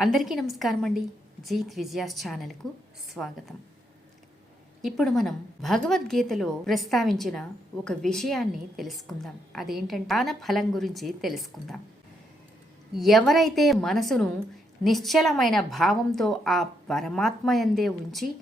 అందరికీ నమస్కారం అండి. జీత్ విజయాస్ ఛానల్కు స్వాగతం. ఇప్పుడు మనం భగవద్గీతలో ప్రస్తావించిన ఒక విషయాన్ని తెలుసుకుందాం. అదేంటంటే దాన ఫలం గురించి తెలుసుకుందాం. ఎవరైతే మనసును నిశ్చలమైన భావంతో ఆ పరమాత్మయందే ఉంచి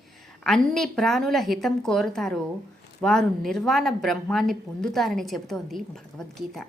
అన్ని ప్రాణుల హితం కోరుతారో వారు నిర్వాణ బ్రహ్మాన్ని పొందుతారని చెబుతోంది భగవద్గీత.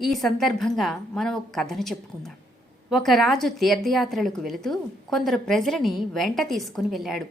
ఈ సందర్భంగా మనం ఒక కథను చెప్పుకుందాం. ఒక రాజు తీర్థయాత్రలకు వెళుతూ కొందరు ప్రజలని వెంట తీసుకుని వెళ్ళాడు.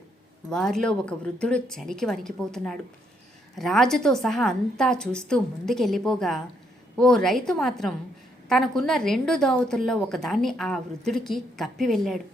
వారిలో ఒక వృద్ధుడు చలికి వణికిపోతున్నాడు. రాజుతో సహా అంతా చూస్తూ ముందుకెళ్ళిపోగా ఓ రైతు మాత్రం తనకున్న రెండు దావతుల్లో ఒకదాన్ని ఆ వృద్ధుడికి కప్పి వెళ్ళాడు.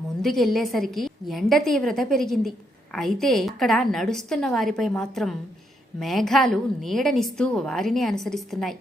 ముందుకెళ్ళేసరికి ఎండ తీవ్రత పెరిగింది. అయితే అక్కడ నడుస్తున్న వారిపై మాత్రం మేఘాలు నీడనిస్తూ వారిని అనుసరిస్తున్నాయి.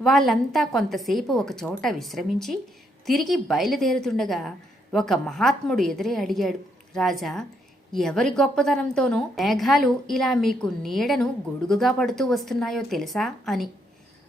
వాళ్ళంతా కొంతసేపు ఒక చోట విశ్రమించి తిరిగి బయలుదేరుతుండగా ఒక మహాత్ముడు ఎదురే అడిగాడు రాజా ఎవరి గొప్పతనంతోనో మేఘాలు ఇలా మీకు నీడను గొడుగుగా పడుతూ వస్తున్నాయో తెలుసా? అని.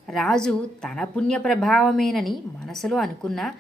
రాజు తన పుణ్య ప్రభావమేనని మనసులో అనుకున్నా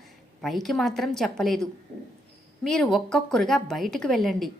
పైకి మాత్రం చెప్పలేదు. మీరు ఒక్కొక్కరుగా బయటకు వెళ్ళండి.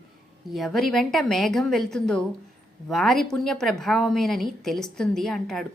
ఎవరి వెంట మేఘం వెళ్తుందో వారి పుణ్య ప్రభావమేనని తెలుస్తుంది అంటాడు.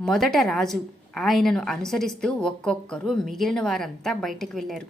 మొదట రాజు ఆయనను అనుసరిస్తూ ఒక్కొక్కరు మిగిలిన వారంతా బయటకు వెళ్ళారు.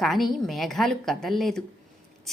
కానీ మేఘాలు కదల్లేదు.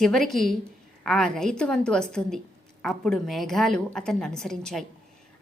చివరికి ఆ రైతు వంతు వస్తుంది. అప్పుడు మేఘాలు అతన్ని అనుసరించాయి.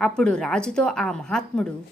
అప్పుడు రాజుతో ఆ మహాత్ముడు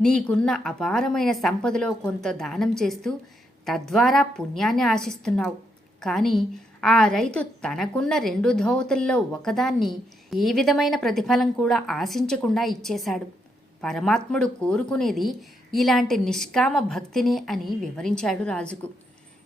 నీకున్న అపారమైన సంపదలో కొంత దానం చేస్తూ తద్వారా పుణ్యాన్ని ఆశిస్తున్నావు. కానీ ఆ రైతు తనకున్న రెండు ధోవతుల్లో ఒకదాన్ని ఏ విధమైన ప్రతిఫలం కూడా ఆశించకుండా ఇచ్చేశాడు. పరమాత్ముడు కోరుకునేది ఇలాంటి నిష్కామ భక్తినే అని వివరించాడు రాజుకు.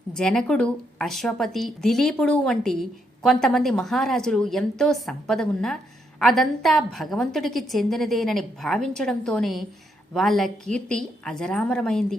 జనకుడు అశ్వపతి దిలీపుడు వంటి కొంతమంది మహారాజులు ఎంతో సంపద ఉన్నా అదంతా భగవంతుడికి చెందినదేనని భావించడంతోనే వాళ్ళ కీర్తి అజరామరమైంది.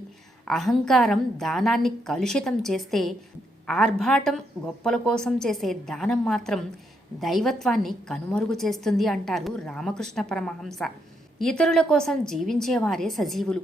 అహంకారం దానాన్ని కలుషితం చేస్తే ఆర్భాటం గొప్పల కోసం చేసే దానం మాత్రం దైవత్వాన్ని కనుమరుగు చేస్తుంది అంటారు రామకృష్ణ పరమహంస. ఇతరుల కోసం జీవించేవారే సజీవులు.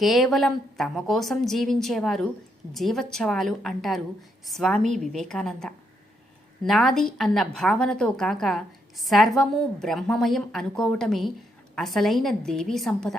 కేవలం తమ కోసం జీవించేవారు జీవోత్సవాలు అంటారు స్వామి వివేకానంద. నాది అన్న భావనతో కాక సర్వము బ్రహ్మమయం అనుకోవటమే అసలైన దేవీ సంపద.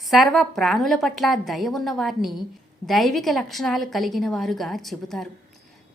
సర్వ ప్రాణుల పట్ల దయ ఉన్నవారిని దైవిక లక్షణాలు కలిగిన వారుగా చెబుతారు.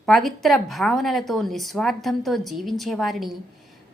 పవిత్ర భావనలతో నిస్వార్థంతో జీవించేవారిని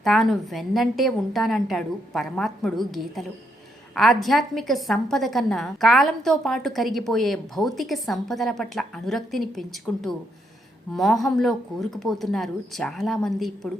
తాను వెన్నంటే ఉంటానంటాడు పరమాత్ముడు గీతలో. ఆధ్యాత్మిక సంపద కన్నా కాలంతో పాటు కరిగిపోయే భౌతిక సంపదల పట్ల అనురక్తిని పెంచుకుంటూ మోహంలో కూరుకుపోతున్నారు చాలామంది ఇప్పుడు.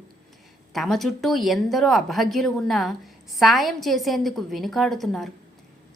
తమ చుట్టూ ఎందరో అభాగ్యులు ఉన్నా సాయం చేసేందుకు వెనుకాడుతున్నారు.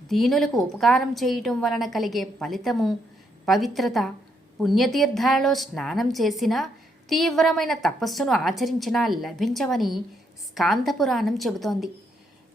దీనులకు ఉపకారం చేయటం వలన కలిగే ఫలితము పవిత్రత పుణ్యతీర్థాలలో స్నానం చేసినా తీవ్రమైన తపస్సును ఆచరించినా లభించవని స్కాంతపురాణం చెబుతోంది.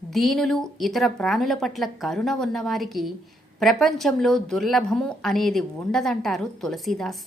దీనులు ఇతర ప్రాణుల పట్ల కరుణ ఉన్నవారికి ప్రపంచంలో దుర్లభము అనేది ఉండదంటారు తులసీదాస్.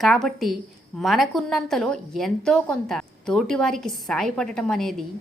కాబట్టి మనకున్నంతలో ఎంతో కొంత తోటివారికి సాయపడటం అనేది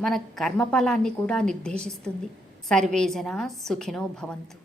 మన కర్మఫలాన్ని కూడా నిర్దేశిస్తుంది. సర్వేజన సుఖినో భవంతు.